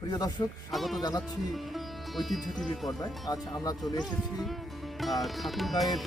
প্রিয় দর্শক, স্বাগত জানাচ্ছি ঐতিহ্য টিভি পর্দায়। আজ আমরা চলে এসেছি ঠাকুরগাঁয়ের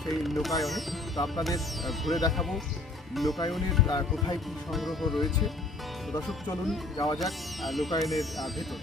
সেই লোকায়নে। তো আপনাদের ঘুরে দেখাবো লোকায়নের কোথায় কী সংগ্রহ রয়েছে। তো দর্শক, চলুন, যাওয়া যাক লোকায়নের ভেতর।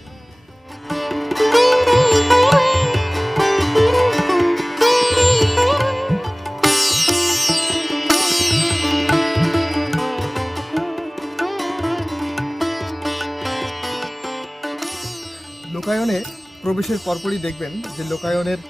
লোকায়নে প্রবেশের পরপরই দেখবেন যে লোকায়নের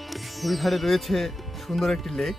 দুই ধারে রয়েছে সুন্দর একটি লেক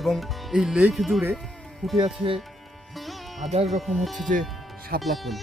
এবং এই লেক জুড়ে ফুটে আছে হাজার রকম হচ্ছে যে শাপলা ফুল।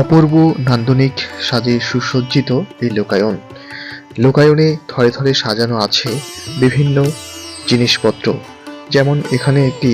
অপূর্ব নান্দনিক সাজে সুসজ্জিত এই লোকায়ন। লোকায়নে থরে থরে সাজানো আছে বিভিন্ন জিনিসপত্র, যেমন এখানে একটি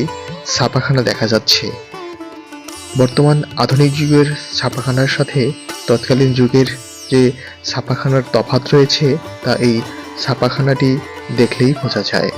ছাপাখানা দেখা যাচ্ছে। বর্তমান আধুনিক যুগের ছাপাখানার সাথে তৎকালীন যুগের যে ছাপাখানার তফাৎ রয়েছে, তা এই ছাপাখানাটি দেখলেই বোঝা যায়।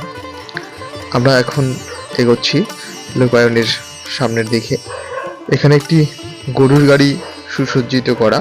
আমরা এখন এগোচ্ছি লোকায়নের সামনের দিকে। এখানে একটি গরুর গাড়ি সুসজ্জিত করা।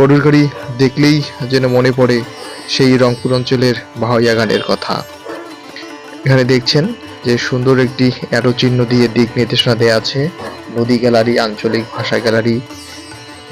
গরুর গাড়ি দেখলেই যেন মনে পড়ে সেই রংপুর অঞ্চলের বাহাইয়া গানের কথা। দেখছেন যে সুন্দর একটি অ্যারো চিহ্ন দিয়ে দিক নির্দেশনা দেওয়া আছে। নদী গ্যালারি, আঞ্চলিক ভাষা গ্যালারি,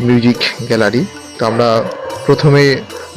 মিউজিক গ্যালারি। তো আমরা প্রথমে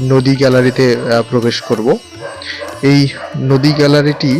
নদী গ্যালারিতে প্রবেশ করব। এই নদী গ্যালারিটি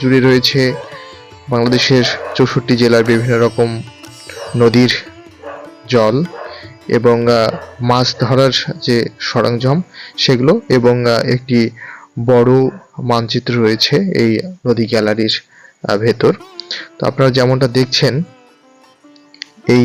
জুড়ে রয়েছে বাংলাদেশের চৌষট্টি জেলার বিভিন্ন রকম নদীর জল এবং মাছ ধরার যে সরঞ্জাম সেগুলো এবং একটি বড় মানচিত্র রয়েছে এই নদী গ্যালারির ভেতর। তো আপনারা যেমনটা দেখছেন, এই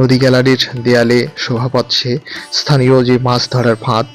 নদী গ্যালারির দেয়ালে শোভা পাচ্ছে স্থানীয় যে মাছ ধরার ফাঁদ,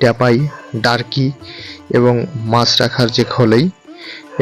ট্যাপাই, ডার্কি এবং মাছ রাখার যে খোলই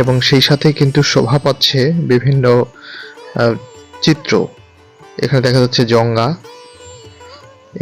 এবং সেই সাথে কিন্তু শোভা পাচ্ছে বিভিন্ন চিত্র। এখানে দেখা যাচ্ছে জঙ্গা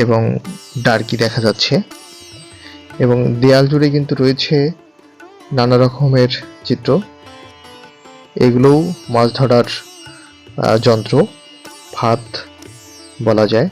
এবং ডার্কি দেখা যাচ্ছে। এবং দেয়াল জুড়ে কিন্তু রয়েছে নানা রকমের চিত্র। এগুলোও মাছ ধরার যন্ত্র ফাঁদ বলা যায়।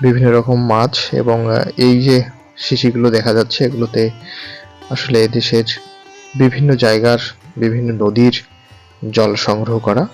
বিভিন্ন রকম মাছ এবং এই যে শিশিগুলো দেখা যাচ্ছে, এগুলোতে আসলে দেশের বিভিন্ন জায়গার, বিভিন্ন নদীর জল সংগ্রহ করা।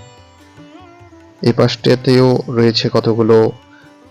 এই পাশটাতেও রয়েছে কতগুলো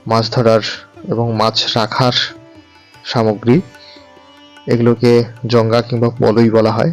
মাছ ধরার এবং মাছ রাখার সামগ্রী, এগুলোকে জঙ্গা কিংবা পলই বলা হয়।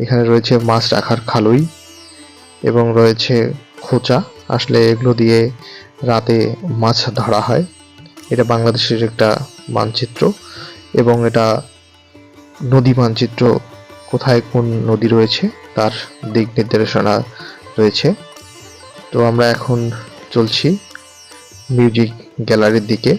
এখানে রয়েছে মাছ রাখার খালই এবং রয়েছে খোঁচা। আসলে এগুলো দিয়ে রাতে মাছ ধরা হয়। এটা বাংলাদেশের একটা মানচিত্র এবং এটা নদী মানচিত্র। কোথায় কোন নদী রয়েছে তার দিক নির্দেশনা রয়েছে। তো আমরা এখন চলছি মিউজিক গ্যালারির দিকে।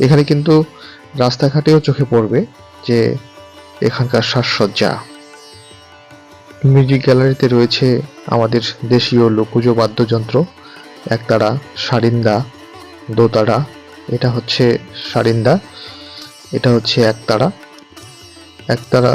এখানে কিন্তু রাস্তাঘাটেও চোখে পড়বে যে এখানকার সাজসজ্জা। মিউজিক গ্যালারিতে রয়েছে আমাদের দেশীয় লোকজ বাদ্যযন্ত্র। একতারা, সারিন্দা, দোতারা, এটা হচ্ছে সারিন্দা, এটা হচ্ছে একতারা। একতারা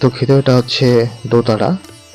দুঃখিত, এটা হচ্ছে দোতারা,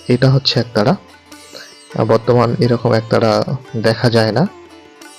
এটা হচ্ছে একতারা। বর্তমান এরকম একতারা দেখা যায় না,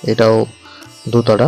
এটাও দোতারা।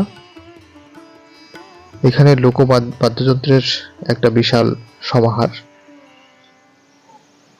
এখানে লোকবাদ বাদ্যযন্ত্রের একটা বিশাল সমাহার।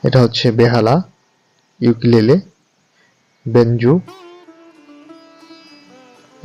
এটা হচ্ছে বেহালা, ইউকিলেলে বেঞ্জু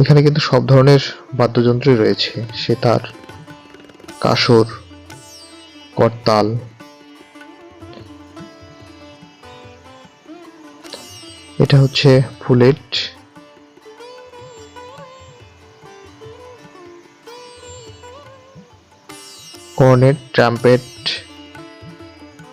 এখানে কিন্তু সব ধরনের বাদ্যযন্ত্রই রয়েছে। সেতার, কাসর, করতাল। এটা হচ্ছে ফুলেট। কর্নেট ট্রাম্পেট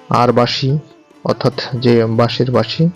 আর বাঁশি, অর্থাৎ যে বাঁশের বাঁশি,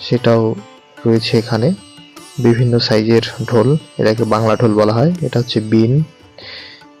সেটাও রয়েছে এখানে। বিভিন্ন সাইজের ঢোল, এটাকে বাংলা ঢোল বলা হয়। এটা হচ্ছে বিন,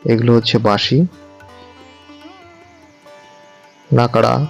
এগুলো হচ্ছে বাঁশি। নাকাড়া,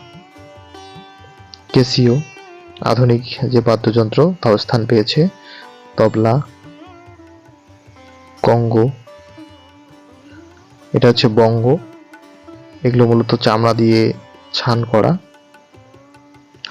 কেসিও, আধুনিক যে বাদ্যযন্ত্র, তাও স্থান পেয়েছে। তবলা, কঙ্গো, এটা হচ্ছে বঙ্গ। এগুলো মূলত চামড়া দিয়ে ছান করা,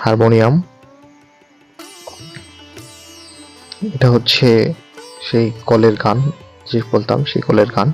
হারমোনিয়াম। এটা হচ্ছে সেই কলের গান, যে বলতাম সেই কলের গান,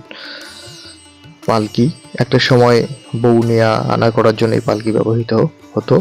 পালকি। একটা সময় বউ নেয়া আনা করার জন্য এই পালকি ব্যবহৃত হতো।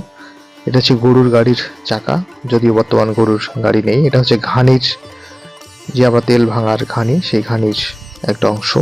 এটা হচ্ছে গরুর গাড়ির চাকা, যদিও বর্তমান গরুর গাড়ি নেই। এটা হচ্ছে ঘানির, যে আমরা তেল ভাঙার ঘানি, সেই ঘানির একটা অংশ।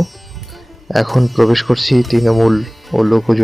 এখন প্রবেশ করছি তৃণমূল ও লোকজ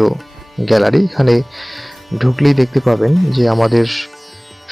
গ্যালারি। এখানে ঢুকলেই দেখতে পাবেন যে আমাদের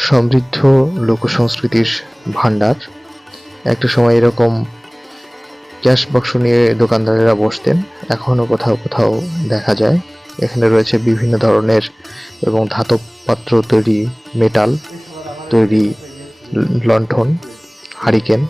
সমৃদ্ধ লোক সংস্কৃতির ভাণ্ডার। একটা সময় এরকম ক্যাশ বাক্স নিয়ে দোকানদারেরা বসতেন, এখনও কোথাও কোথাও দেখা যায়। এখানে রয়েছে বিভিন্ন ধরনের এবং ধাতব পাত্র তৈরি, মেটাল তৈরি লণ্ঠন, হারিকেন।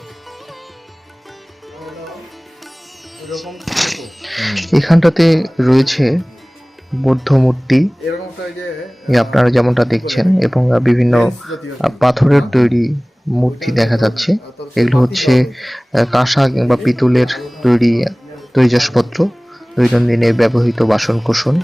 এখানটাতে রয়েছে বৌদ্ধ মূর্তি আপনারা যেমনটা দেখছেন, এবং বিভিন্ন পাথরের তৈরি মূর্তি দেখা যাচ্ছে। এগুলো হচ্ছে কাঁসা কিংবা পিতলের তৈরি তৈজসপত্র, দৈনন্দিনে ব্যবহৃত বাসন কোসন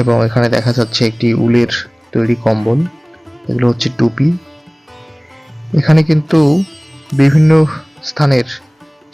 এবং এখানে দেখা যাচ্ছে একটি উলের তৈরি কম্বল, এগুলো হচ্ছে টুপি। এখানে কিন্তু বিভিন্ন স্থানের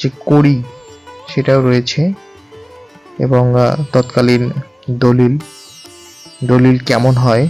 যে কড়ি, সেটাও রয়েছে। এবং তৎকালীন দলিল দলিল কেমন হয়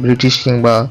ব্রিটিশ কিংবা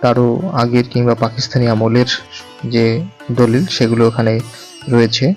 তারও আগের কিংবা পাকিস্তানি আমলের যে দলিল সেগুলো ওখানে রয়েছে।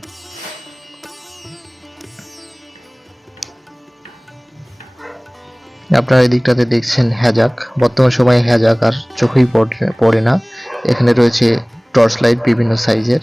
আপনারা এই দিকটাতে দেখছেন হ্যাজাক। বর্তমান সময়ে হ্যাজাক আর চোখেই পড়ে- পড়ে না। এখানে রয়েছে টর্চ লাইট বিভিন্ন সাইজের।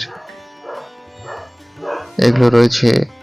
এগুলো রয়েছে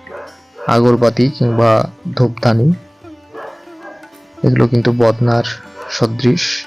আগরবাতি কিংবা ধূপদানি এগুলো কিন্তু বদনার সদৃশ।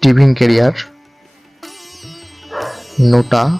টিভিং ক্যারিয়ার, নোটা।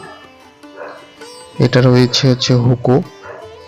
এটা রয়েছে হচ্ছে হুকো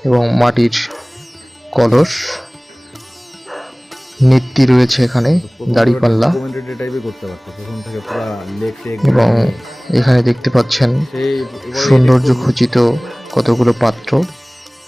এবং মাটির কলস। নেত্তি রয়েছে এখানে, দাড়িপাল্লা। এবং এখানে দেখতে পাচ্ছেন সৌন্দর্য খচিত কতগুলো পাত্র।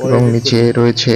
এবং নিচে রয়েছে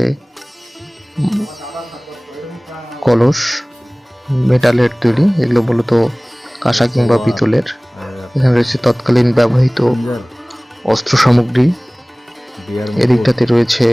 কলস মেটালের তৈরি এগুলো মূলত কাঁসা কিংবা পিতলের। এখানে রয়েছে তৎকালীন ব্যবহৃত অস্ত্র সামগ্রী। এদিকটাতে রয়েছে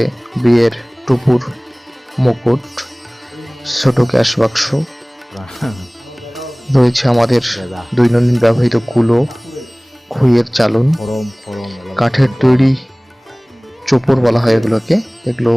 বিয়ের টুপুর মুকুট ছোট ক্যাশ বাক্স। রয়েছে আমাদের দৈনন্দিন ব্যবহৃত কুলো খুইয়ের চালন কাঠের তৈরি চোপড় বলা হয় এগুলোকে। এগুলো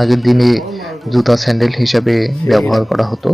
আগের দিনে জুতা স্যান্ডেল হিসাবে ব্যবহার করা হতো।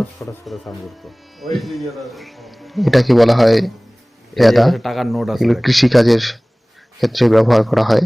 এটাকে বলা হয় পেয়াদা। এই টাকার নোট আছে এগুলো কৃষিকাজের ক্ষেত্রে ব্যবহার করা হয়।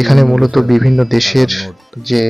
এখানে মূলত বিভিন্ন দেশের যে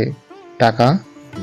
টাকা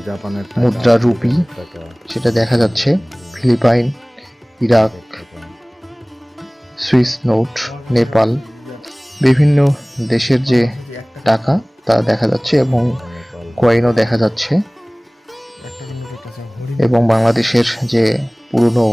জাপানের মুদ্রা রুপি সেটা দেখা যাচ্ছে। Philippine Iraq Swiss note Nepal বিভিন্ন দেশের যে টাকা তা দেখা যাচ্ছে এবং কয়েনও দেখা যাচ্ছে। এবং বাংলাদেশের যে পুরনো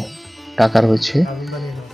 টাকা রয়েছে,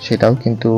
সেটাও কিন্তু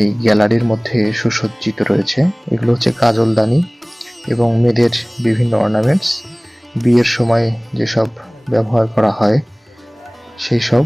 এই গ্যালারির মধ্যে সুসজ্জিত রয়েছে। এগুলো হচ্ছে কাজলদানি এবং মেয়েদের বিভিন্ন অর্নামেন্টস বিয়ের সময় যেসব ব্যবহার করা হয়, সেই সব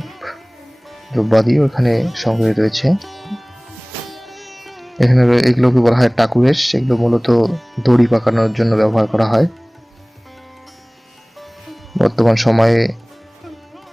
দ্রব্যাদিও এখানে সংগ্রহে রয়েছে এখানে এগুলোকে বলা হয় টাকুরেশ এগুলো মূলত দড়ি পাকানোর জন্য ব্যবহার করা হয়। বর্তমান সময়ে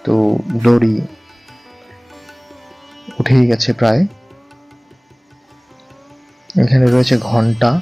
তো দড়ি উঠেই গেছে প্রায়। এখানে রয়েছে ঘণ্টা।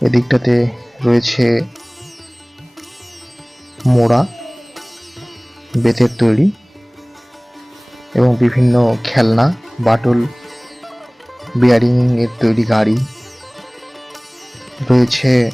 এদিকটাতে রয়েছে মোড়া, বেতের তৈরি। এবং বিভিন্ন খেলনা, বাটুল বিয়ারিং এর তৈরি গাড়ি। রয়েছে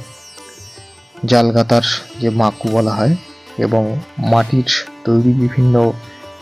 জালগাতার যে মাকু বলা হয় এবং মাটির তৈরি বিভিন্ন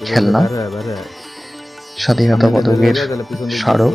খেলনা। স্বাধীনতা পদকের স্মারক।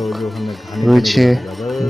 রয়েছে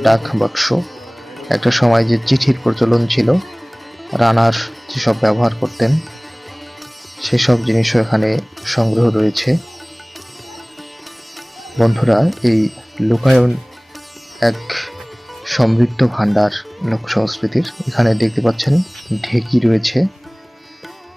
ডাক বাক্স। একটা সময় যে চিঠির প্রচলন ছিল, রানার যেসব ব্যবহার করতেন, সেসব জিনিসও এখানে সংগ্রহ রয়েছে। বন্ধুরা, এই লোকায়ন এক সমৃদ্ধ ভাণ্ডার লোক সংস্কৃতির। এখানে দেখতে পাচ্ছেন ঢেকি রয়েছে।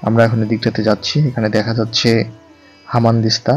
আমরা এখন দিকটাতে যাচ্ছি। এখানে দেখা যাচ্ছে হামানদিস্তা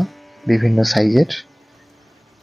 বিভিন্ন সাইজের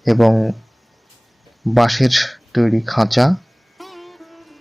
এবং বাঁশের তৈরি খাঁচা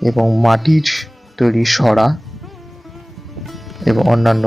এবং মাটির তৈরি সরা এবং অন্যান্য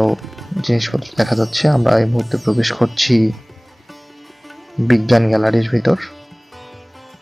জিনিসপত্র দেখা যাচ্ছে। আমরা এই মুহূর্তে প্রবেশ করছি বিজ্ঞান গ্যালারির ভিতর।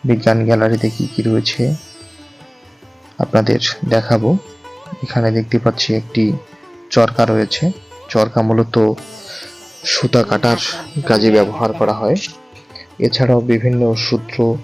বিজ্ঞান গ্যালারিতে কি কি রয়েছে আপনাদের দেখাবো। এখানে দেখতে পাচ্ছি একটি চরকা রয়েছে। চরকা মূলত সুতা কাটার কাজে ব্যবহার করা হয়। এছাড়াও বিভিন্ন সূত্র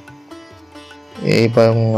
এবং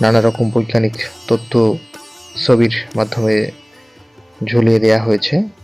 নানা রকম বৈজ্ঞানিক তথ্য ছবির মাধ্যমে ঝুলিয়ে দেওয়া হয়েছে।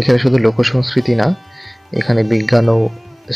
এখানে শুধু লোক সংস্কৃতি না, এখানে বিজ্ঞানও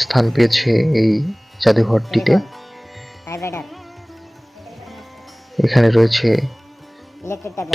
স্থান পেয়েছে এই জাদুঘরটিতে। এখানে রয়েছে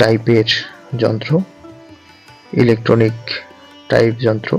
টাইপ টাইপের যন্ত্র, ইলেকট্রনিক টাইপ যন্ত্র।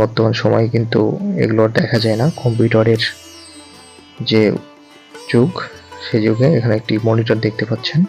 বর্তমান সময়ে কিন্তু এগুলো দেখা যায় না। কম্পিউটারের যে যুগ, সে যুগে এখানে একটি মনিটর দেখতে পাচ্ছেন।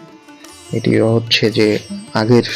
এটি হচ্ছে যে আগের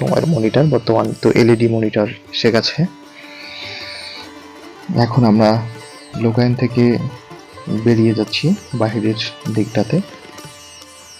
সময়ের মনিটর বর্তমান তো এলইডি মনিটর এসে গেছে এখন আমরা লোকায়ন থেকে বেরিয়ে যাচ্ছি বাহিরের দিকটাতে।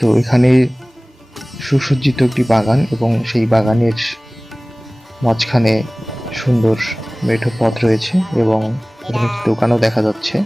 তো এখানে সুসজ্জিত একটি বাগান এবং সেই বাগানের মাঝখানে সুন্দর মেঠো পথ রয়েছে এবং দোকানও দেখা যাচ্ছে।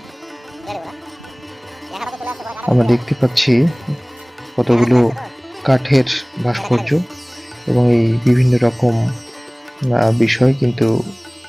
আমরা দেখতে পাচ্ছি কতগুলো কাঠের ভাস্কর্য। এবং এই বিভিন্ন রকম বিষয় কিন্তু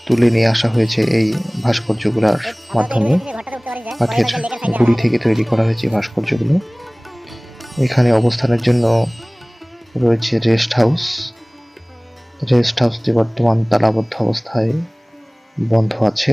তুলে নিয়ে আসা হয়েছে এই ভাস্কর্যগুলোর মাধ্যমে। কাঠের গুড়ি থেকে তৈরি করা হয়েছে ভাস্কর্যগুলো। এখানে অবস্থানের জন্য রয়েছে রেস্ট হাউস। রেস্ট হাউসটি বর্তমান তালাবদ্ধ অবস্থায় বন্ধ আছে।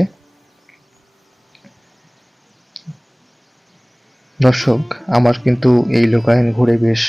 দর্শক, আমার কিন্তু এই লোকায়ন ঘুরে বেশ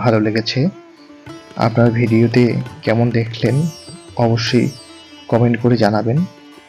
ভালো লেগেছে। আপনার ভিডিওতে কেমন দেখলেন, অবশ্যই কমেন্ট করে জানাবেন।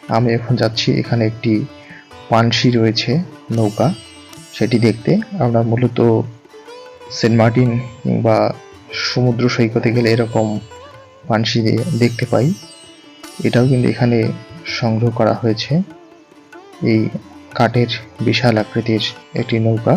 আমি এখন যাচ্ছি, এখানে একটি পানসি রয়েছে, নৌকা। সেটি দেখতে আমরা মূলত সেন্ট মার্টিন কিংবা সমুদ্র সৈকতে গেলে এরকম পানসি দেখতে পাই। এটাও কিন্তু এখানে সংগ্রহ করা হয়েছে। এই কাঠের বিশাল আকৃতির একটি নৌকা,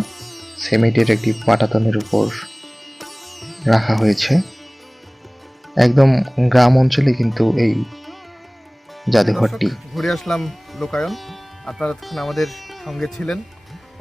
সিমেন্টের একটি পাটাতনের উপর রাখা হয়েছে। একদম গ্রাম অঞ্চলে কিন্তু এই জাদুঘরটি। ঘুরে আসলাম লোকায়ন। আপনারা তখন আমাদের সঙ্গে ছিলেন।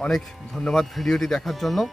অনেক ধন্যবাদ ভিডিওটি দেখার জন্য।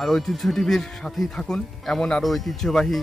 আর ঐতিহ্য টিভির সাথেই থাকুন। এমন আরও ঐতিহ্যবাহী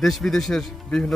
দেশ বিদেশের বিভিন্ন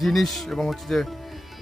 জিনিস এবং হচ্ছে যে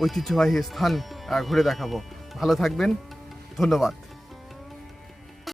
ঐতিহ্যবাহী স্থান ঘুরে দেখাবো। ভালো থাকবেন। ধন্যবাদ।